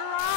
Oscar